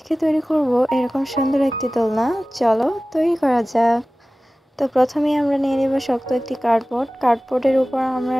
আজকে তৈরি করব এরকম সুন্দর একটি দোলনা। চলো তৈরি করা যাক। তো প্রথমেই আমরা নিয়ে নেব শক্ত একটি কার্ডবোর্ড। কার্ডবোর্ডের উপর আমরা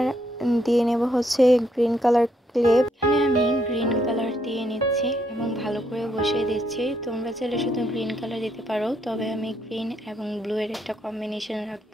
দিয়ে নেব হচ্ছে গ্রিন কালার ক্লেপ। এখানে আমি গ্রিন কালার দিয়ে নিচ্ছি এবং ভালো করে বসিয়ে দিচ্ছি। তোমরা চাইলে শুধু গ্রিন কালার দিতে পারো তবে আমি গ্রিন এবং ব্লু এর একটা কম্বিনেশন রাখব।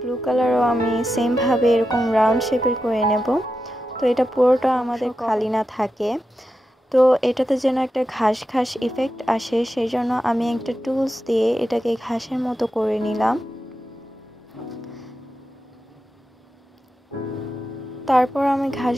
ব্লু কালারও আমি সেমভাবে এরকম রাউন্ড শেপের করে নেব। তো এটা পুরোটা আমাদের খালি না থাকে। তো এটাতে যেন একটা ঘাস ঘাস ইফেক্ট আসে সেই জন্য আমি একটা টুলস দিয়ে এটাকে ঘাসের মতো করে নিলাম। তারপর আমি ঘাস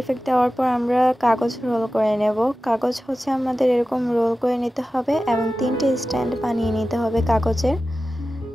ইফেক্ট দেওয়ার পর আমরা কাগজ রোল করে নেব। কাগজ হচ্ছে আমাদের এরকম রোল করে নিতে হবে এবং তিনটি স্ট্যান্ড বানিয়ে নিতে হবে কাগজের।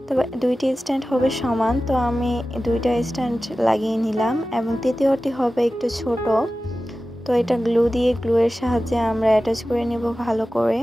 তবে দুইটি স্ট্যান্ড হবে সমান, তো আমি দুইটা স্ট্যান্ড লাগিয়ে নিলাম এবং তৃতীয়টি হবে একটু ছোট। তো এটা গ্লু দিয়ে গ্লুয়ের সাহায্যে আমরা অ্যাটাচ করে নেব ভালো করে।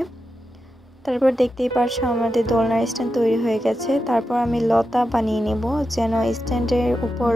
তারপর দেখতেই পারছ আমাদের দোলনার স্ট্যান্ড তৈরি হয়ে গেছে। তারপর আমি লতা বানিয়ে নেব যেন স্ট্যান্ডের উপর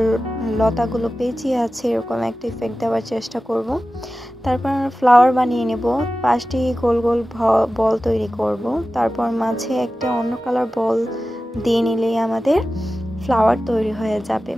লতাগুলো পেঁচিয়ে আছে, এরকম একটা ইফেক্ট দেওয়ার চেষ্টা করব। তারপর আমরা ফ্লাওয়ার বানিয়ে নেব, পাঁচটি গোল গোল বল তৈরি করব। তারপর মাঝে একটা অন্য কালার বল দিয়ে নিলেই আমাদের ফ্লাওয়ার তৈরি হয়ে যাবে।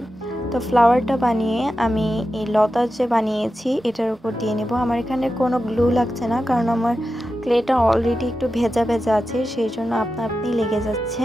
তো ফ্লাওয়ারটা বানিয়ে আমি এই লতা যে বানিয়েছি, এটার উপর দিয়ে নেব। আমার এখানে কোনো গ্লু লাগছে না, কারণ আমার ক্লেটা অলরেডি একটু ভেজা ভেজা আছে, সেই জন্য আপনা আপনি লেগে যাচ্ছে।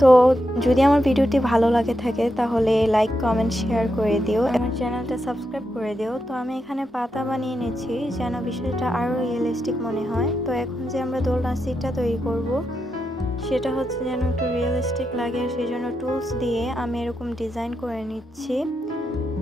তো যদি আমার ভিডিওটি ভালো লাগে থাকে, তাহলে লাইক কমেন্ট শেয়ার করে দিও। আমার চ্যানেলটা সাবস্ক্রাইব করে দিও। তো আমি এখানে পাতা বানিয়ে নিয়েছি যেন বিষয়টা আরও রিয়েলিস্টিক মনে হয়। তো এখন যে আমরা দোলনা সিটটা তৈরি করব সেটা হচ্ছে যেন একটু রিয়েলিস্টিক লাগে, সেই জন্য টুলস দিয়ে আমি এরকম ডিজাইন করে নিচ্ছি।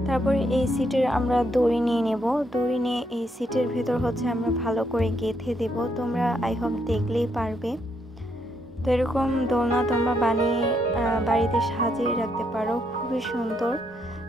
তারপরে এই সিটের আমরা দড়ি নিয়ে নেব। দড়ি নিয়ে এই সিটের ভেতর হচ্ছে আমরা ভালো করে গেঁথে দেব। তোমরা আই হোপ দেখলেই পারবে। তো এরকম দোলনা তোমরা বানিয়ে বাড়িতে সাজিয়ে রাখতে পারো। খুবই সুন্দর।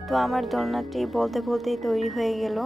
তো আমার দোলনাটি বলতে বলতেই তৈরি হয়ে গেল।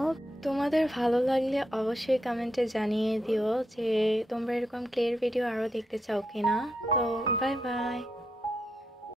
তোমাদের ভালো লাগলে অবশ্যই কমেন্টে জানিয়ে দিও যে তোমরা এরকম ক্লিয়ার ভিডিও আরও দেখতে চাও কিনা। তো বাই বাই